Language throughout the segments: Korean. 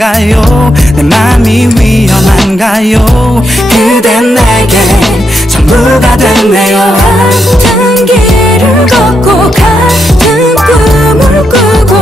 위험한가요? 내 맘이 위험한가요? 그댄 내게 전부가 됐네요. 같은 길을 걷고 같은 꿈을 꾸고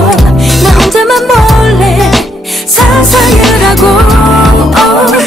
나 혼자만 몰래 상상을 하고.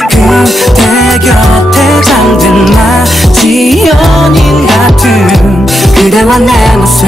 그대 곁에 잠든 마치 연인 같은 그대와 내 모습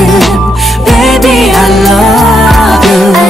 Baby I love you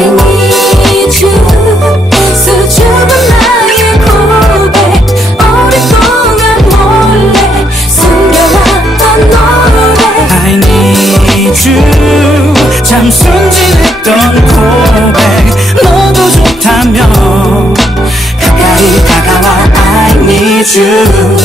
need you.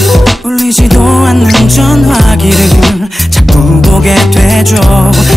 울리지도 않는 전화기를 자꾸 보게 되죠.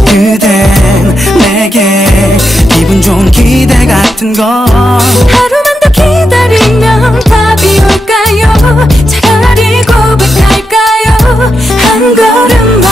그댄 내게 기분 좋은 기대 같은 걸 하루만 더 기다리면 답이 올까요? 차라리 고백할까요? 한 걸음만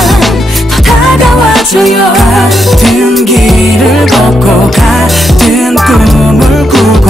더 다가와줘요. 같은 길을 걷고 같은 꿈을 꾸고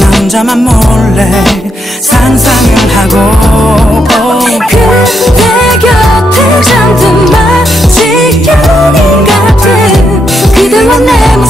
나 혼자만 몰래 상상을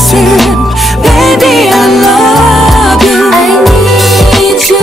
모습 Baby I love you. I need you.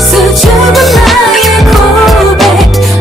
수줍은 나의 고백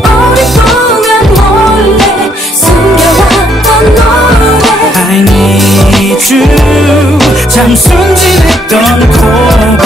오랫동안 몰래 숨겨왔던 노래. I need you. 참 순진했던 고백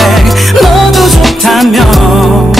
너도 좋다면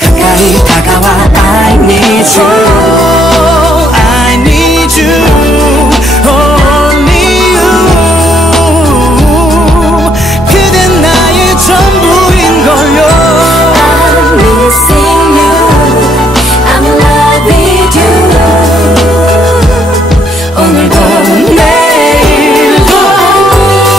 가까이 다가와 I need you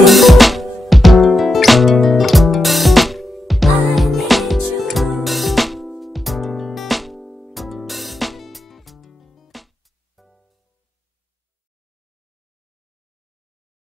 amor